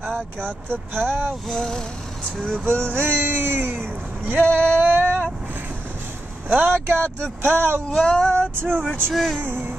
I got the power to believe. Yeah. I got the power to retrieve.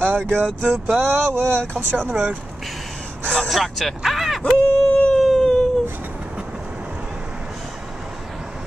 I got the power. Come straight on the road. That tractor. Woo!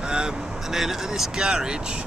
Um, and then at this garage,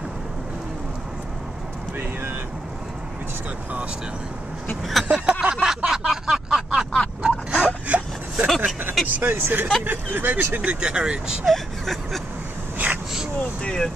we uh, we just go past it. so he said he, he mentioned the garage. Oh dear.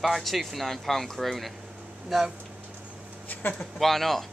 Buy two for nine pound Corona. No. Why not?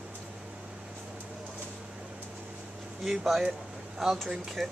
You buy it. I'll drink it.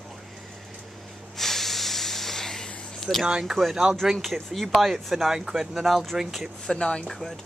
For nine quid. I'll drink it. For you buy it for nine quid, and then I'll drink it for nine quid.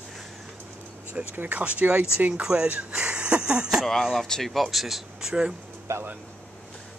So it's going to cost you eighteen quid. So I'll have two boxes. True. Bellon.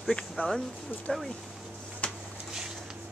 Rick Bellin was doughy.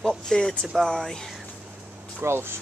What beer to buy? Grolsch.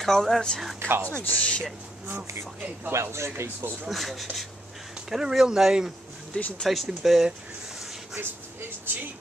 Carl. That's Carl's that's shit. Oh, fucking Welsh people. Get a real name. Decent tasting beer. It's, it's cheap.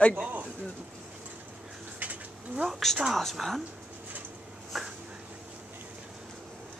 Hey, oh. rock stars, man.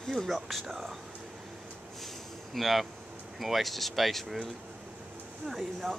You're a rock star. No. I'm a waste of space, really. No, you're not.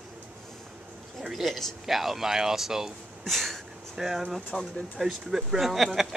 There he is. Get out of my arsehole. Yeah, my tongue did taste a bit brown then.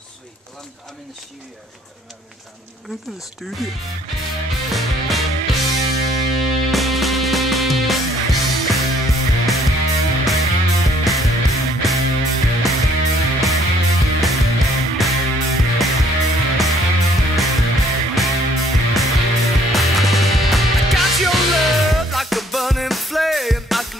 Sweet. Well, I'm, I'm in the studio at the moment. Um, I'm Look at the studio.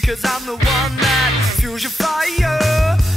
Cause I'm the one that fuels your fire.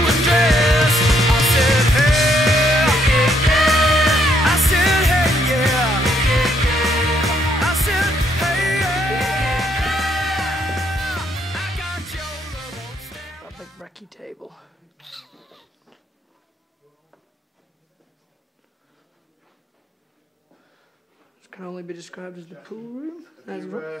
This be described as the pool room. There's You, uh,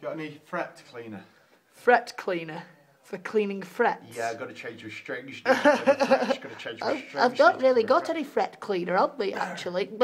got any fret cleaner? fret cleaner for cleaning frets. Yeah, I've got to change my strings. Just got to change my I've, strings. I've not really got any fret cleaner on me actually.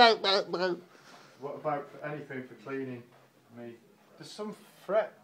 What about for anything for cleaning? I mean, there's some fret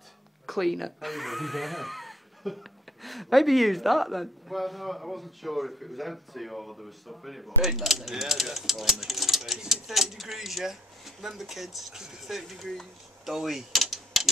Cleaner. cleaner. yeah. Maybe use that then. Well, no, I wasn't sure if it was empty or there was stuff in it. But Yeah, definitely. Keep it 30 degrees, yeah? Remember kids, keep it 30 degrees. Dowie.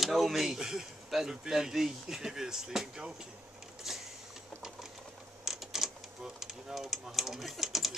You know me. Ben, Ben B. previously in Goki. But you know, my homie.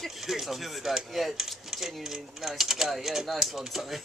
Tom Scag- Yeah, genuinely nice guy. Yeah, nice one, Tommy.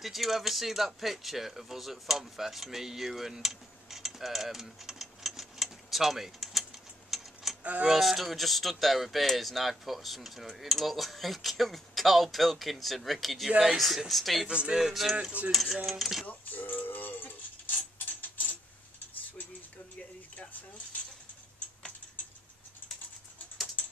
Did you ever see that picture of us at FomFest? Me, you, and um, Tommy. we all stu- we just stood there with beers, and I put something. on It looked like Carl Pilkington, Ricky Gervais, and Stephen Merchant. Swiggy's gonna get his cats out.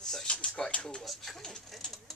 It's actually it's quite cool, actually.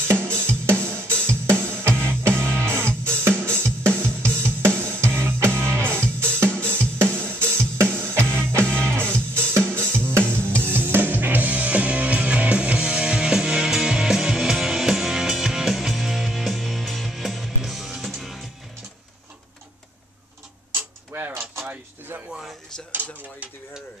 warehouse I used to Is that why it. is that, is that why you do heroin?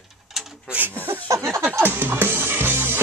Pretty much.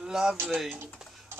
Lovely.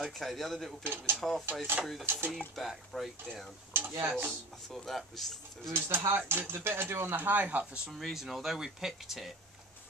Okay, the other little bit was halfway through the feedback breakdown. I yes. Thought, I thought that was. Was it was the, hi- the, the bit I do on the hi hat for some reason. Although we picked it,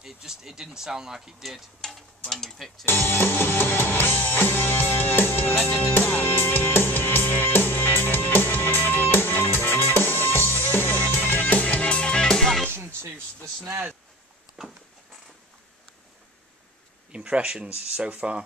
it just it didn't sound like it did when we picked it. Reaction to the snare. Impressions so far.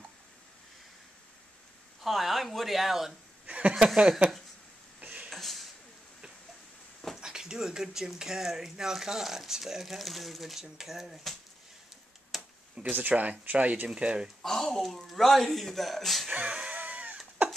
Hi, I'm Woody Allen. I can do a good Jim Carrey. No, I can't actually. I can't do a good Jim Carrey. Give us a try. Try your Jim Carrey. Alrighty then.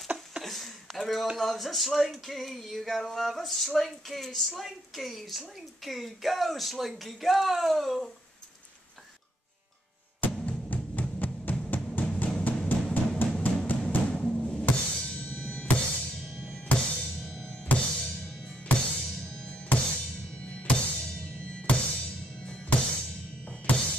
Everyone loves a slinky. You gotta love a slinky, slinky, slinky. Go, slinky, go.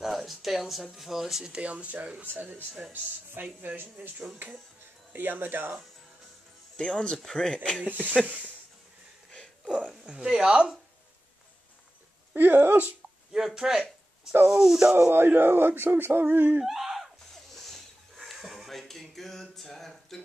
No, as Dion said before, this is Dion's joke. He said it's a it's a fake version of his drum kit. A Yamada. Dion's a prick. Dion, yes. you're a prick. Oh no, I know. I'm so sorry. We're making good time. Did,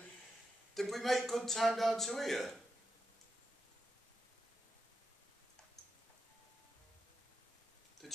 did we make good time down to here?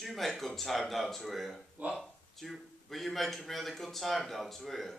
Did you make good time down to here? What? Do you, were you making really good time down to here?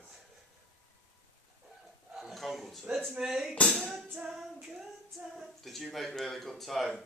From Congleton? Let's make good time, good time. Did you make really good time?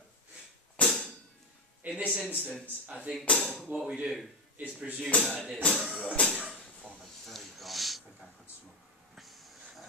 In this instance, I think what we do is presume that I did.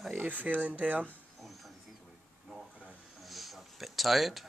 How are you feeling, Dion? Bit tired.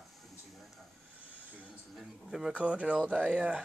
Been recording all day, yeah.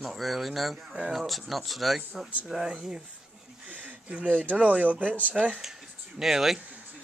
Not really. No. Yeah, Not not today. Not today. You've you've nearly done all your bits, eh? Nearly.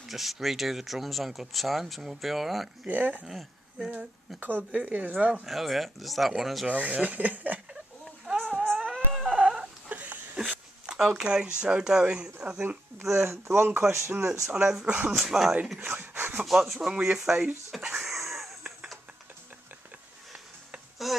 Just redo the drums on good times and we'll be all right. Yeah. Yeah. Yeah. Call of Duty as well. Oh yeah, there's that one as well. Yeah. Okay, so Dowie, I think the the one question that's on everyone's mind, what's wrong with your face?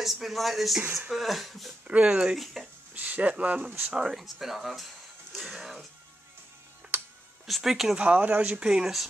It's been like this since birth. Really? Shit, man. I'm sorry. It's been hard. It's been hard. Speaking of hard, how's your penis?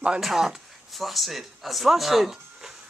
Mine's hard. Flaccid. As Flaccid.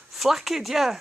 Flaccid, yeah.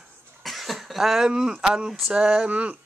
um, and um,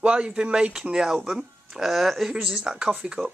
while you've been making the album, uh, whose is that coffee cup?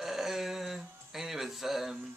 Uh, with um,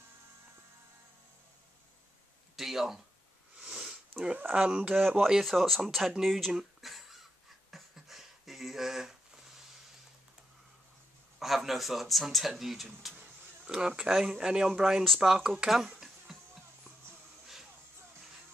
Dion. And uh, what are your thoughts on Ted Nugent? He, uh, I have no thoughts on Ted Nugent. Okay, any on Brian Sparkle Can?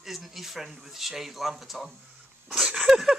Isn't he friend with Shade Lamberton?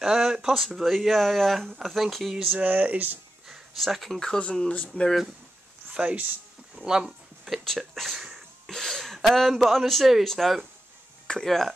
Uh, possibly, yeah, yeah. I think he's uh, his second cousin's mirror face lamp picture. Um, but on a serious note, cut your hair.